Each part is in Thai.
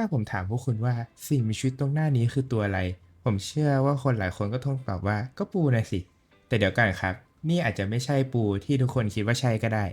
ถ้าผมถามพวกคุณว่าสิ่งมีชีวิตตรงหน้านี้คือตัวอะไร ผมเชื่อว่าคนหลายคนก็ต้องตอบว่าก็ปูนะสิ แต่เดี๋ยวกันครับ นี่อาจจะไม่ใช่ปูที่ทุกคนคิดว่าใช่ก็ได้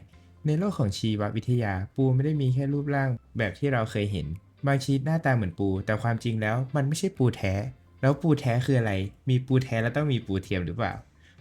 ในโลกของชีววิทยาปูไม่ได้มีแค่รูปร่างแบบที่เราเคยเห็น บางชนิดหน้าตาเหมือนปู แต่ความจริงแล้วมันไม่ใช่ปูแท้ แล้วปูแท้คืออะไร มีปูแท้แล้วต้องมีปูเทียมหรือเปล่า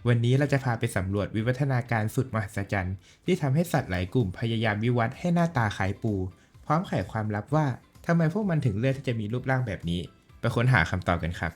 วันนี้เราจะพาไปสำรวจวิวัฒนาการสุดมหัศจรรย์ ที่ทำให้สัตว์หลายกลุ่มพยายามวิวัฒน์ให้หน้าตาคล้ายปู พร้อมไขความลับว่า ทำไมพวกมันถึงเลือกที่จะมีรูปร่างแบบนี้ ไปค้นหาคำตอบกันครับ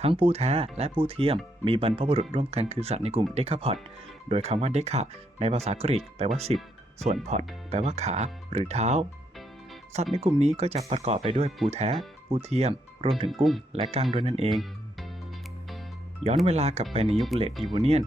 ทั้งปูแท้และปูเทียมมีบรรพบุรุษร่วมกันคือสัตว์ในกลุ่มเดคาพอดโดยคำว่าเดคาในภาษากรีกแปลว่า10ส่วนพอดแปลว่าขาหรือเท้า สัตว์ในกลุ่มนี้ก็จะประกอบไปด้วยปูแท้ ปูเทียม รวมถึงกุ้ง และก้างด้วยนั่นเอง ย้อนเวลากลับไปในยุคเลดอีโวเนียน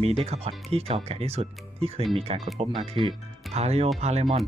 มีเดคาพอดที่เก่าแก่ที่สุดที่เคยมีการค้นพบมาคือพาเลโอพาเลมอน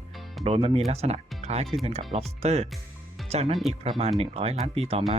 โดยมันมีลักษณะ ล้ายคลึงกันกับ lobster จากนั้นอีกประมาณ 100 ล้านปีต่อมา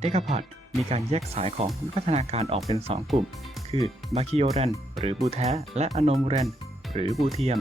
เดคาพอดมีการแยกสายของวิวัฒนาการออกเป็น 2 กลุ่ม คือบาคิโอเรนหรือบูแท้และอโนมูเรนหรือบูเทียม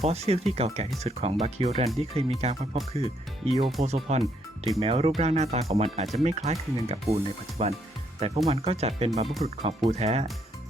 ฟอสซิลที่เก่าแก่ที่สุดของบาคิโอเรนที่เคยมีการค้นพบคืออีโอโพโซพอนถึงแม้วรูปร่างหน้าตาของมันอาจจะไม่คล้ายคลึงกันกับปูในปัจจุบัน แต่พวกมันก็จัดเป็นบรรพบุรุษของปูแท้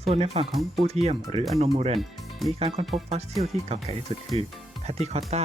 ส่วนในฝั่งของปูเทียม หรืออโนมูเรนมีการค้นพบฟอสซิลที่เก่าแก่ที่สุดคือแพตติคอตตา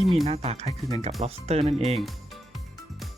ที่มีหน้าตาคล้ายคลึงกันกับ lobster นั่นเอง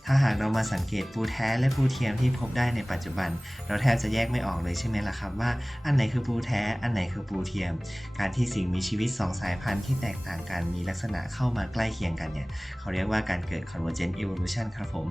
ถ้าหากเรามาสังเกตปูแท้และปูเทียมที่พบได้ในปัจจุบัน เราแทบจะแยกไม่ออกเลยใช่ไหมล่ะครับว่าอันไหนคือปูแท้อันไหนคือปูเทียม การที่สิ่งมีชีวิต2สายพันธุ์ที่แตกต่างกันมีลักษณะเข้ามาใกล้เคียงกันเนี่ยเขาเรียกว่าการเกิด convergent evolution ครับผม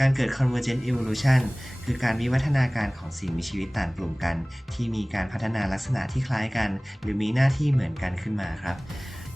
การเกิด convergent evolution คือการวิวัฒนาการของสิ่งมีชีวิตต่างกลุ่มกัน ที่มีการพัฒนาลักษณะที่คล้ายกัน หรือมีหน้าที่เหมือนกันขึ้นมาครับ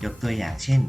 ยกตัวอย่างเช่น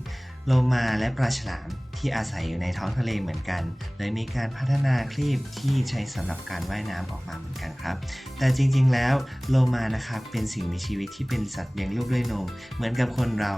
โลมาและปลาฉลามที่อาศัยอยู่ในท้องทะเลเหมือนกันเลยมีการพัฒนาครีบที่ใช้สำหรับการว่ายน้ำออกมาเหมือนกันครับ แต่จริงๆแล้วโลมานะครับเป็นสิ่งมีชีวิตที่เป็นสัตว์เลี้ยงลูกด้วยนม เหมือนกับคนเรา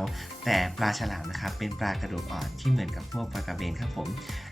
แต่ปลาฉลามนะครับเป็นปลากระดูกอ่อนที่เหมือนกับพวกปลากระเบนครับผม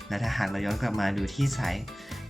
และถ้าหากเราย้อนกลับมาดูที่สาย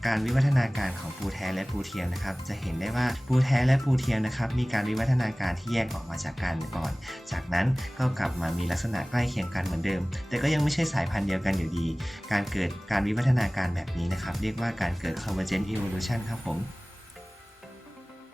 การวิวัฒนาการของปูแท้และปูเทียมนะครับ จะเห็นได้ว่าปูแท้และปูเทียมนะครับ มีการวิวัฒนาการที่แยกออกมาจากกันก่อน จากนั้นก็กลับมามีลักษณะใกล้เคียงกันเหมือนเดิม แต่ก็ยังไม่ใช่สายพันธุ์เดียวกันอยู่ดี การเกิดการวิวัฒนาการแบบนี้นะครับ เรียกว่าการเกิด convergent evolution ครับผม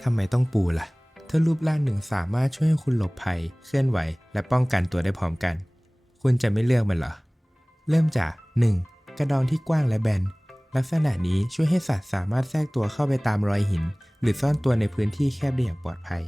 ทำไมต้องปูล่ะ ถ้ารูปร่างหนึ่งสามารถช่วยให้คุณหลบภัย เคลื่อนไหว และป้องกันตัวได้พร้อมกัน คุณจะไม่เลือกมันเหรอ เริ่มจาก 1. กระดองที่กว้างและแบน ลักษณะนี้ช่วยให้สัตว์สามารถแทรกตัวเข้าไปตามรอยหิน หรือซ่อนตัวในพื้นที่แคบได้อย่างปลอดภัย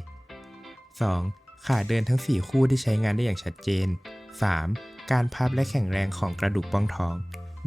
2. ขาเดินทั้ง 4 คู่ที่ใช้งานได้อย่างชัดเจน 3. การพับและแข็งแรงของกระดูกป้องท้อง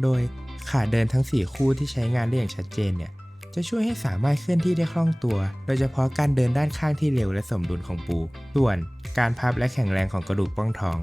โดยขาเดินทั้ง 4 คู่ที่ใช้งานได้อย่างชัดเจนเนี่ย จะช่วยให้สามารถเคลื่อนที่ได้คล่องตัว โดยเฉพาะการเดินด้านข้างที่เร็วและสมดุลของปู ส่วนการพับและแข็งแรงของกระดูกป้องท้อง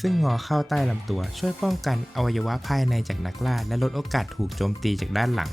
ซึ่งงอเข้าใต้ลำตัวช่วยป้องกันอวัยวะภายในจากนักล่าและลดโอกาสถูกโจมตีจากด้านหลัง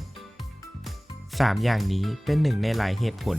3 อย่างนี้เป็นหนึ่งในหลายเหตุผล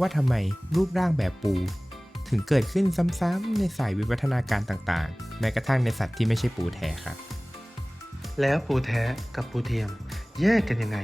ว่าทำไมรูปร่างแบบปู ถึงเกิดขึ้นซ้ำๆในสายวิวัฒนาการต่างๆ แม้กระทั่งในสัตว์ที่ไม่ใช่ปูแท้ครับแล้วปูแท้กับปูเทียมแยกกันยังไง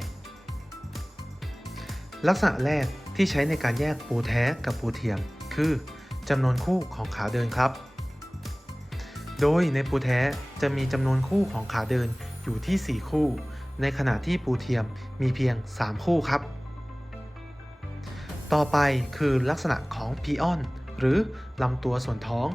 ลักษณะแรกที่ใช้ในการแยกปูแท้กับปูเทียม คือจำนวนคู่ของขาเดินครับ โดยในปูแท้จะมีจำนวนคู่ของขาเดินอยู่ที่ 4 คู่ ในขณะที่ปูเทียมมีเพียง 3 คู่ครับ ต่อไปคือลักษณะของพีออน หรือลำตัวส่วนท้อง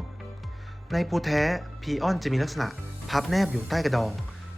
ในปูแท้พีออนจะมีลักษณะพับแนบอยู่ใต้กระดอง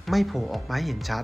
ไม่โผล่ออกมาให้เห็นชัด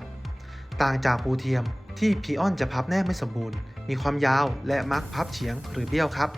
ต่างจากปูเทียมที่พีออนจะพับแนบไม่สมบูรณ์ มีความยาวและมักพับเฉียงหรือเบี้ยวครับ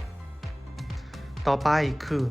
ต่อไปคือ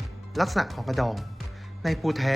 ลักษณะของกระดอง ในปูแท้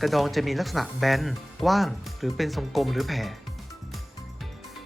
กระดองจะมีลักษณะแบนกว้าง หรือเป็นทรงกลมหรือแผ่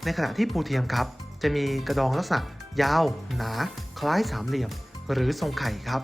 ในขณะที่ปูเทียมครับ จะมีกระดองลักษณะยาว หนา คล้ายสามเหลี่ยม หรือทรงไข่ครับ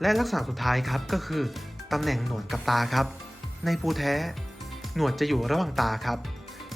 และลักษณะสุดท้ายครับก็คือตำแหน่งหนวดกับตาครับ ในปูแท้ หนวดจะอยู่ระหว่างตาครับ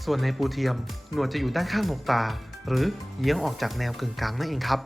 ส่วนในปูเทียมหนวดจะอยู่ด้านข้างหนกตา หรือเยื้องออกจากแนวกึ่งกลางนั่นเองครับ